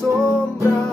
sombra.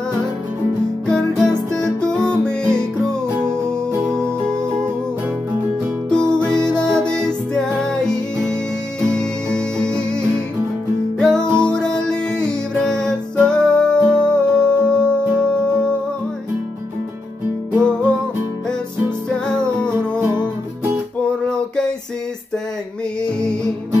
You.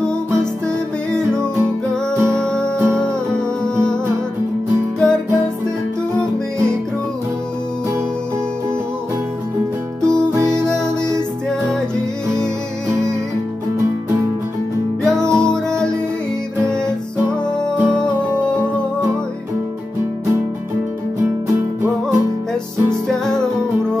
Jesús te adoro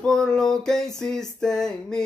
por lo que hiciste en mí.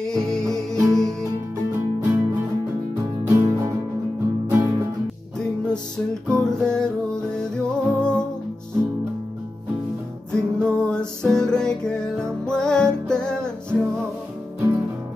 Digno es el Cordero de Dios, digno es el Rey que la muerte venció,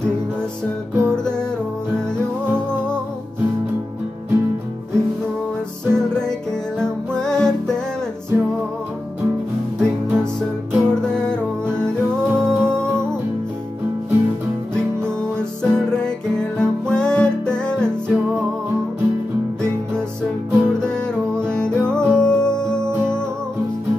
digno es el Cordero.